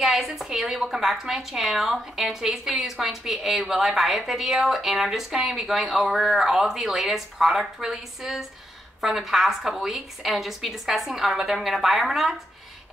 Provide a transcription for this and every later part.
Hey guys, it's Kaylie. Welcome back to my channel. And today's video is going to be a will I buy it video. And I'm just going to be going over all of the latest product releases from the past couple weeks and just be discussing on whether I'm going to buy them or not.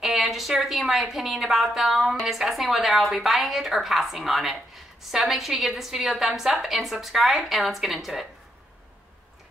And just share with you my opinion about them and discussing whether I'll be buying it or passing on it. So make sure you give this video a thumbs up and subscribe and let's get into it.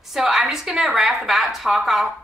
So I'm just going to right off the bat talk off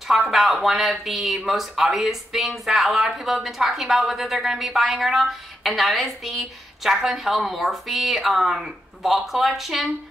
talk about one of the most obvious things that a lot of people have been talking about whether they're going to be buying or not, and that is the Jaclyn Hill Morphe um, Vault Collection.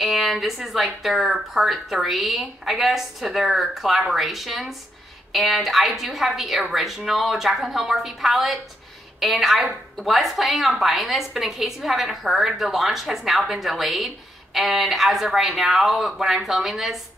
And this is like their part three, I guess, to their collaborations. And I do have the original Jaclyn Hill Morphe palette. And I was planning on buying this, but in case you haven't heard, the launch has now been delayed. And as of right now, when I'm filming this,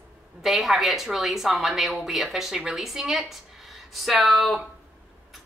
they have yet to release on when they will be officially releasing it. So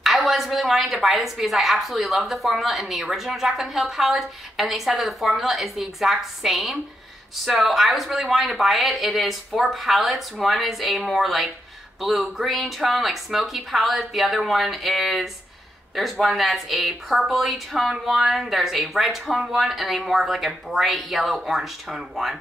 I was really wanting to buy this because I absolutely love the formula in the original Jaclyn Hill palette and they said that the formula is the exact same. So I was really wanting to buy it. It is four palettes. One is a more like blue-green tone, like smoky palette. The other one is, there's one that's a purpley toned one, there's a red toned one, and a more of like a bright yellow-orange toned one.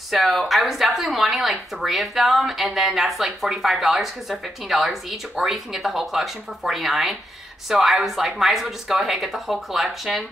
So I was definitely wanting like three of them and then that's like $45 because they're $15 each or you can get the whole collection for 49 So I was like, might as well just go ahead and get the whole collection.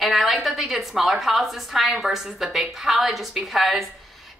And I like that they did smaller palettes this time versus the big palette just because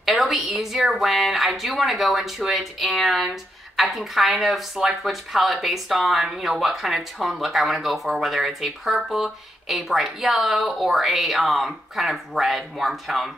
it'll be easier when I do want to go into it and I can kind of select which palette based on, you know, what kind of tone look I want to go for, whether it's a purple, a bright yellow, or a um, kind of red warm tone.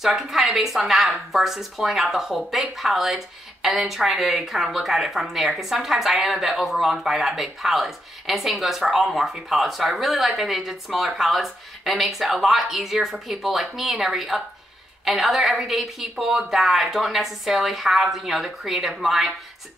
So I can kind of based on that versus pulling out the whole big palette and then trying to kind of look at it from there. Because sometimes I am a bit overwhelmed by that big palette. And same goes for all Morphe palettes. So I really like that they did smaller palettes and it makes it a lot easier for people like me and every up and other everyday people that don't necessarily have you know the creative mind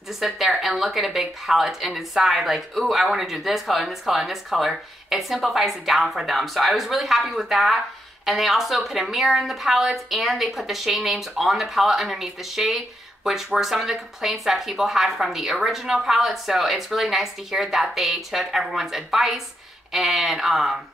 to sit there and look at a big palette and decide like ooh I want to do this color and this color and this color it simplifies it down for them so I was really happy with that and they also put a mirror in the palettes and they put the shade names on the palette underneath the shade, which were some of the complaints that people had from the original palette. So it's really nice to hear that they took everyone's advice and um,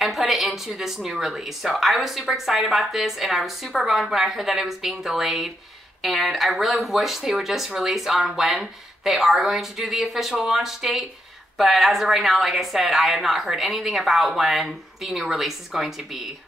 and put it into this new release. So I was super excited about this and I was super bummed when I heard that it was being delayed. And I really wish they would just release on when they are going to do the official launch date but as of right now, like I said, I have not heard anything about when the new release is going to be.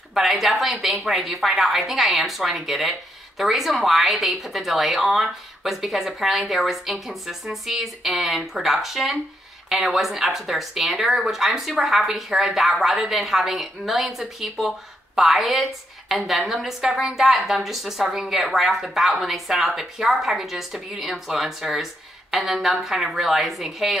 But I definitely think when I do find out, I think I am trying to get it. The reason why they put the delay on was because apparently there was inconsistencies in production and it wasn't up to their standard, which I'm super happy to hear that rather than having millions of people buy it and then them discovering that, them just discovering it right off the bat when they sent out the PR packages to beauty influencers and then them kind of realizing, hey,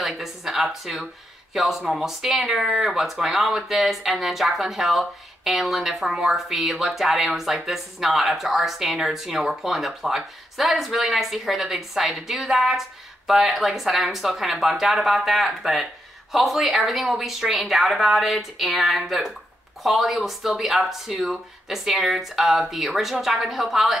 like this isn't up to y'all's normal standard, what's going on with this? And then Jaclyn Hill and Linda from Morphe looked at it and was like, this is not up to our standards, you know, we're pulling the plug. So that is really nice to hear that they decided to do that. But like I said, I'm still kind of bummed out about that, but hopefully everything will be straightened out about it and the quality will still be up to the standards of the original Jaclyn Hill palette,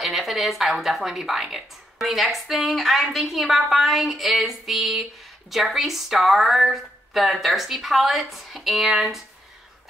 and if it is, I will definitely be buying it. The next thing I'm thinking about buying is the Jeffree Star, the Thirsty palette, and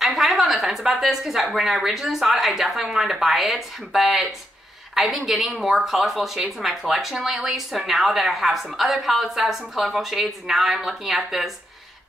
I'm kind of on the fence about this because when I originally saw it, I definitely wanted to buy it, but I've been getting more colorful shades in my collection lately, so now that I have some other palettes that have some colorful shades, now I'm looking at this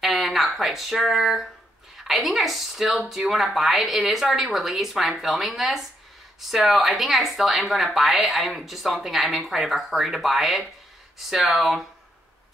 and not quite sure I think I still do want to buy it. It is already released when I'm filming this. So I think I still am going to buy it. I just don't think I'm in quite of a hurry to buy it. So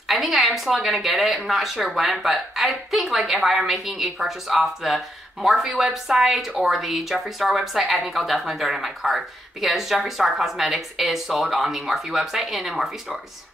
I think I am still going to get it. I'm not sure when, but I think like if I am making a purchase off the Morphe website or the Jeffree Star website, I think I'll definitely throw it in my cart because Jeffree Star Cosmetics is sold on the Morphe website and in Morphe stores.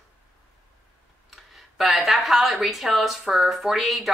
But that palette retails for $48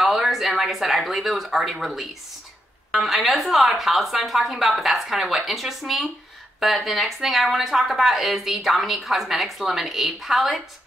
and like I said, I believe it was already released. Um, I know there's a lot of palettes that I'm talking about, but that's kind of what interests me. But the next thing I want to talk about is the Dominique Cosmetics Lemonade palette.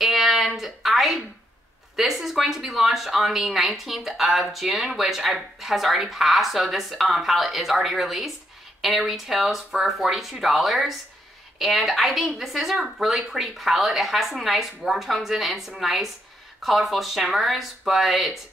And I this is going to be launched on the 19th of June, which I, has already passed. So this um, palette is already released and it retails for $42. And I think this is a really pretty palette. It has some nice warm tones in it and some nice colorful shimmers, but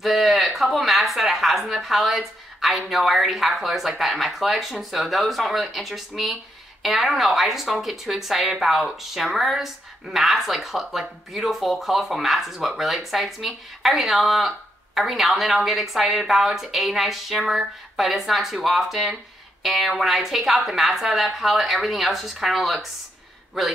the couple mattes that it has in the palette, I know I already have colors like that in my collection, so those don't really interest me. And I don't know, I just don't get too excited about shimmers. Mattes, like like beautiful, colorful mattes is what really excites me. Every now every now and then I'll get excited about a nice shimmer, but it's not too often. And when I take out the mattes out of that palette, everything else just kind of looks really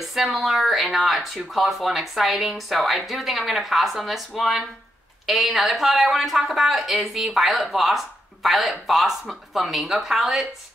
similar and not too colorful and exciting. So I do think I'm going to pass on this one. Another palette I want to talk about is the Violet Voss, Violet Voss Flamingo palette.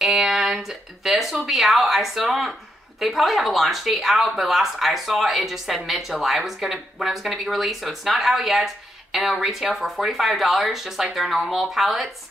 And this will be out. I still don't, they probably have a launch date out, but last I saw it just said mid-July was gonna when it was gonna be released, so it's not out yet. And it'll retail for $45, just like their normal palettes.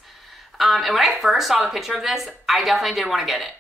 Um, and when I first saw the picture of this, I definitely did want to get it.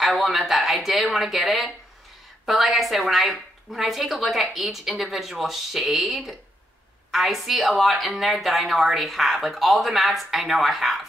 I will admit that. I did want to get it. But like I said, when I when I take a look at each individual shade, I see a lot in there that I know I already have. Like all the mattes I know I have.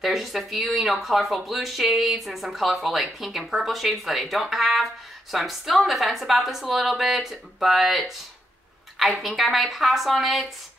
There's just a few, you know, colorful blue shades and some colorful like pink and purple shades that I don't have. So I'm still on the fence about this a little bit, but I think I might pass on it.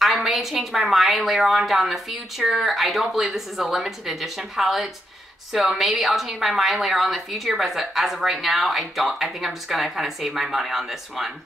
I may change my mind later on down the future. I don't believe this is a limited edition palette. So maybe I'll change my mind later on in the future, but as, a, as of right now, I don't. I think I'm just gonna kind of save my money on this one.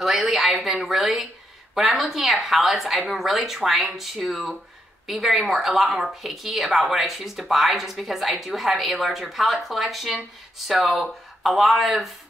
Lately, I've been really, when I'm looking at palettes, I've been really trying to be very more, a lot more picky about what I choose to buy just because I do have a larger palette collection. So a lot of,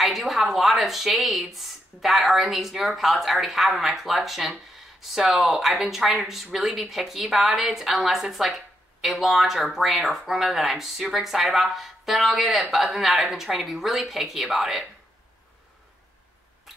I do have a lot of shades that are in these newer palettes I already have in my collection. So I've been trying to just really be picky about it unless it's like a launch or a brand or a formula that I'm super excited about, then I'll get it. But other than that, I've been trying to be really picky about it.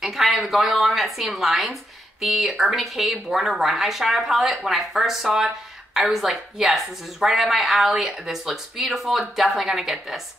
And kind of going along that same lines, the Urban Decay Born to Run eyeshadow palette, when I first saw it, I was like, yes, this is right up my alley. This looks beautiful. Definitely gonna get this.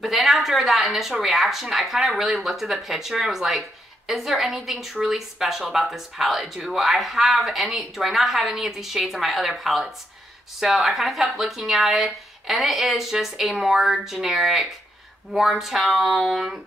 But then after that initial reaction, I kind of really looked at the picture and was like, is there anything truly special about this palette? Do I have any, do I not have any of these shades in my other palettes? So I kind of kept looking at it and it is just a more generic warm tone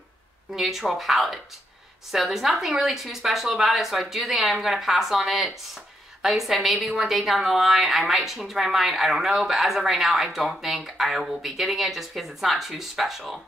neutral palette. So there's nothing really too special about it. So I do think I'm going to pass on it. Like I said, maybe one day down the line, I might change my mind. I don't know. But as of right now, I don't think I will be getting it just because it's not too special.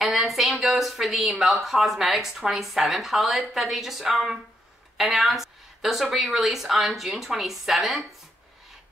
And then same goes for the Melt Cosmetics 27 palette that they just um, announced. This will be released on June 27th.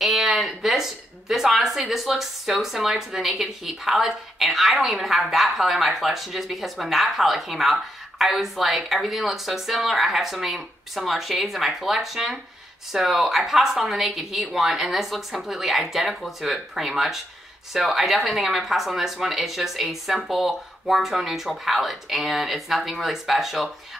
And this, this honestly, this looks so similar to the Naked Heat palette. And I don't even have that palette in my collection just because when that palette came out, I was like, everything looks so similar. I have so many similar shades in my collection. So I passed on the Naked Heat one and this looks completely identical to it pretty much. So I definitely think I'm gonna pass on this one. It's just a simple warm tone neutral palette and it's nothing really special.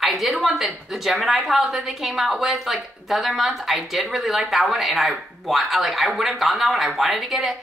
I did want the, the Gemini palette that they came out with like the other month. I did really like that one and I want, I like, I would have gotten that one. I wanted to get it,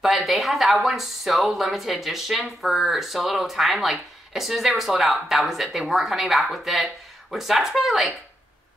but they had that one so limited edition for so little time. Like as soon as they were sold out, that was it. They weren't coming back with it, which that's really like,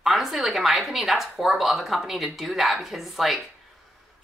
honestly, like in my opinion, that's horrible of a company to do that because it's like,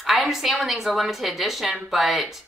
I understand when things are limited edition, but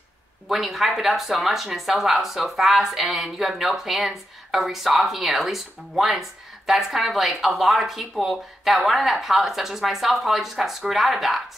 when you hype it up so much and it sells out so fast and you have no plans of restocking it at least once, that's kind of like a lot of people that wanted that palette, such as myself, probably just got screwed out of that.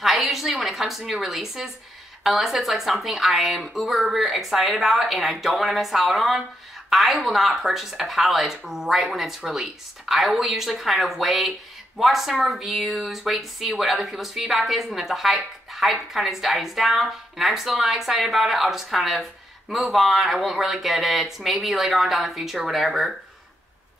I usually, when it comes to new releases, unless it's like something I'm uber, uber excited about and I don't want to miss out on, I will not purchase a palette right when it's released. I will usually kind of wait watch some reviews, wait to see what other people's feedback is, and if the hype, hype kind of dies down and I'm still not excited about it, I'll just kind of move on. I won't really get it. Maybe later on down the future, whatever.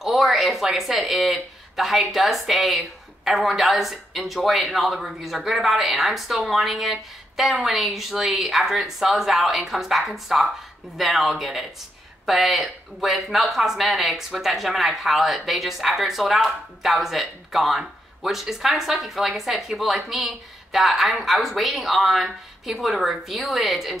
Or if, like I said, it the hype does stay, everyone does enjoy it, and all the reviews are good about it, and I'm still wanting it, then when it usually, after it sells out and comes back in stock, then I'll get it. But with Melt Cosmetics, with that Gemini palette, they just, after it sold out, that was it, gone. Which is kind of sucky for, like I said, people like me that I'm, I was waiting on people to review it and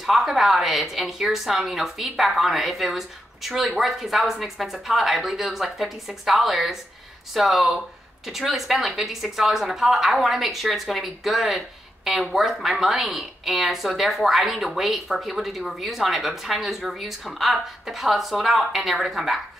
talk about it and hear some, you know, feedback on it if it was truly worth, because that was an expensive palette. I believe it was like $56. So to truly spend like $56 on a palette, I want to make sure it's going to be good and worth my money. And so therefore I need to wait for people to do reviews on it. But by the time those reviews come up, the palette's sold out and never to come back.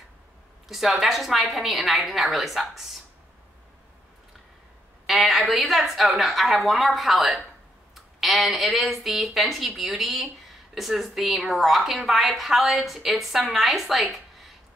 So that's just my opinion and I think that really sucks. And I believe that's, oh no, I have one more palette. And it is the Fenty Beauty. This is the Moroccan Vibe palette. It's some nice like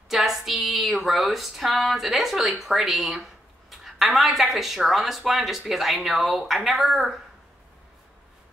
dusty rose tones. It is really pretty. I'm not exactly sure on this one just because I know I've never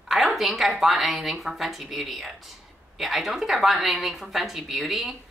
I don't think I've bought anything from Fenty Beauty yet. Yeah, I don't think I've bought anything from Fenty Beauty.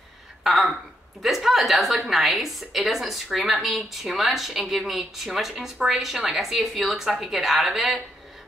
Um, this palette does look nice. It doesn't scream at me too much and give me too much inspiration. Like I see a few looks I could get out of it,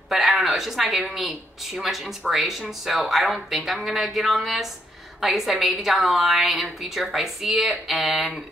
but I don't know. It's just not giving me too much inspiration. So I don't think I'm gonna get on this. Like I said, maybe down the line in the future if I see it and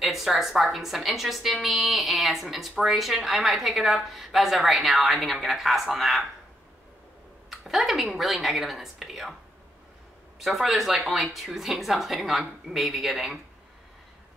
it starts sparking some interest in me and some inspiration, I might pick it up. But as of right now, I think I'm gonna pass on that. I feel like I'm being really negative in this video. So far there's like only two things I'm planning on maybe getting.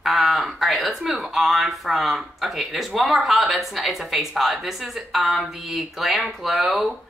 Um, all right, let's move on from, okay, there's one more palette, but it's, not, it's a face palette. This is um, the Glam Glow,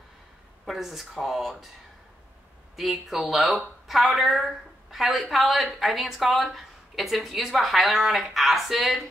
what is this called? The Glow Powder Highlight Palette, I think it's called. It's infused with hyaluronic acid.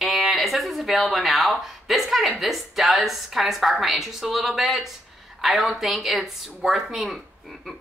And it says it's available now. This kind of, this does kind of spark my interest a little bit. I don't think it's worth me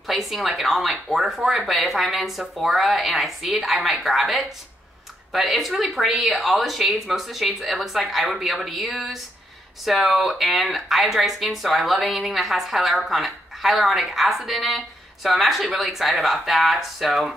placing like an online order for it, but if I'm in Sephora and I see it, I might grab it. But it's really pretty. All the shades, most of the shades, it looks like I would be able to use. So, and I have dry skin, so I love anything that has hyaluronic, hyaluronic acid in it. So I'm actually really excited about that. So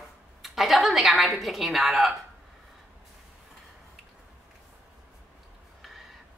I definitely think I might be picking that up.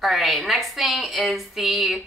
All right, next thing is the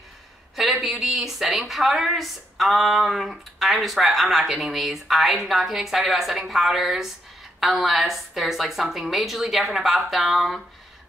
Huda Beauty setting powders. Um, I'm just. I'm not getting these. I do not get excited about setting powders unless there's like something majorly different about them.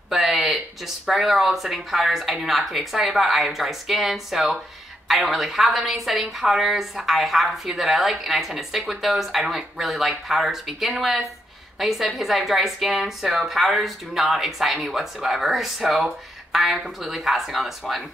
But just regular old setting powders, I do not get excited about. I have dry skin, so I don't really have that many setting powders. I have a few that I like, and I tend to stick with those. I don't really like powder to begin with. Like I said, because I have dry skin, so powders do not excite me whatsoever. So I am completely passing on this one.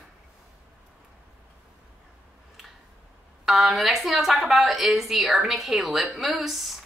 Um, the next thing I'll talk about is the Urban Decay Lip Mousse.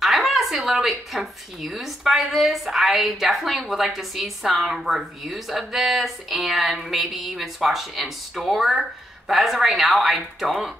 I'm honestly a little bit confused by this. I definitely would like to see some reviews of this and maybe even swatch it in store. But as of right now, I don't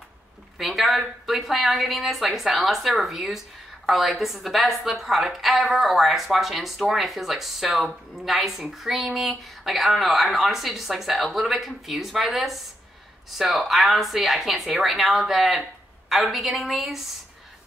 think I would be planning on getting this. Like I said, unless the reviews are like, this is the best lip product ever, or I swatch it in store and it feels like so nice and creamy. Like, I don't know. I'm honestly just, like I said, a little bit confused by this. So I honestly, I can't say right now that I would be getting these,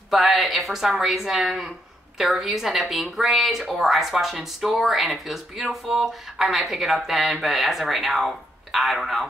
but if for some reason the reviews end up being great or I swatch it in store and it feels beautiful, I might pick it up then, but as of right now, I don't know.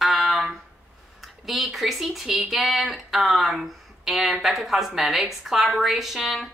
Um, the Chrissy Teigen um, and Becca Cosmetics collaboration,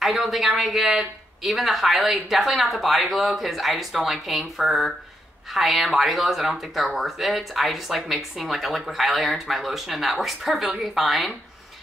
I don't think I'm gonna get even the highlight, definitely not the body glow because I just don't like paying for high-end body glows. I don't think they're worth it. I just like mixing like a liquid highlighter into my lotion and that works perfectly fine.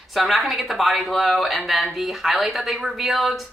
So I'm not going to get the body glow. And then the highlight that they revealed,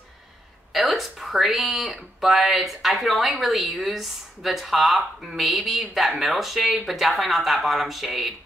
it looks pretty, but I could only really use the top, maybe that middle shade, but definitely not that bottom shade.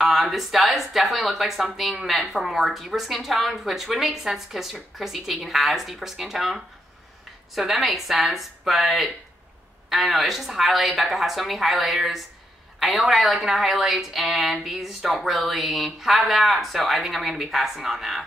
Um, this does definitely look like something meant for more deeper skin tone, which would make sense because Chrissy Teigen has deeper skin tone. So that makes sense, but I don't know, it's just a highlight. Becca has so many highlighters. I know what I like in a highlight, and these don't really have that, so I think I'm going to be passing on that.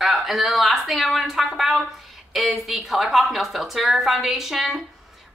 And then the last thing I want to talk about is the ColourPop No Filter Foundation.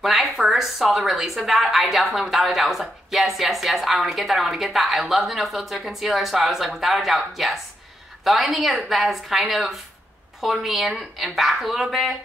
When I first saw the release of that, I definitely, without a doubt, was like, yes, yes, yes, I want to get that, I want to get that. I love the No Filter Concealer, so I was like, without a doubt, yes. The only thing that has kind of pulled me in and back a little bit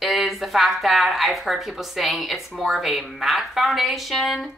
is the fact that I've heard people saying it's more of a matte foundation.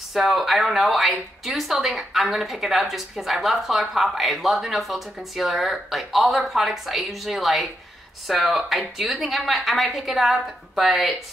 So I don't know. I do still think I'm going to pick it up just because I love ColourPop. I love the No Filter Concealer. Like all their products I usually like. So I do think I might, I might pick it up, but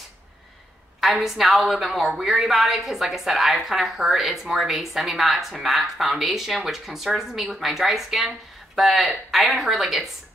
I'm just now a little bit more weary about it because like I said, I've kind of heard it's more of a semi-matte to matte foundation, which concerns me with my dry skin. But I haven't heard like it's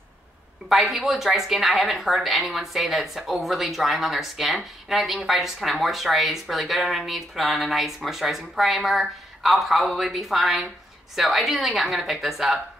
by people with dry skin, I haven't heard anyone say that it's overly drying on their skin. And I think if I just kind of moisturize really good underneath, put on a nice moisturizing primer, I'll probably be fine. So I do think I'm going to pick this up.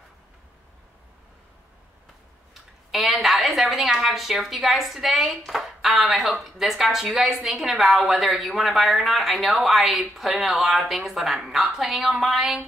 And that is everything I have to share with you guys today. Um, I hope this got you guys thinking about whether you want to buy or not. I know I put in a lot of things that I'm not planning on buying.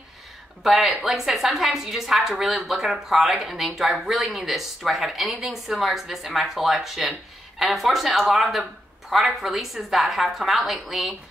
But like I said, sometimes you just have to really look at a product and think, do I really need this? Do I have anything similar to this in my collection? And unfortunately, a lot of the product releases that have come out lately,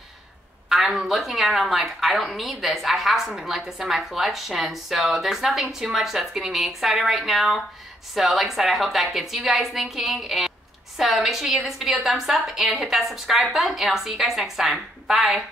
I'm looking at it I'm like, I don't need this. I have something like this in my collection. So there's nothing too much that's getting me excited right now. So like I said, I hope that gets you guys thinking. And so make sure you give this video a thumbs up and hit that subscribe button and I'll see you guys next time. Bye.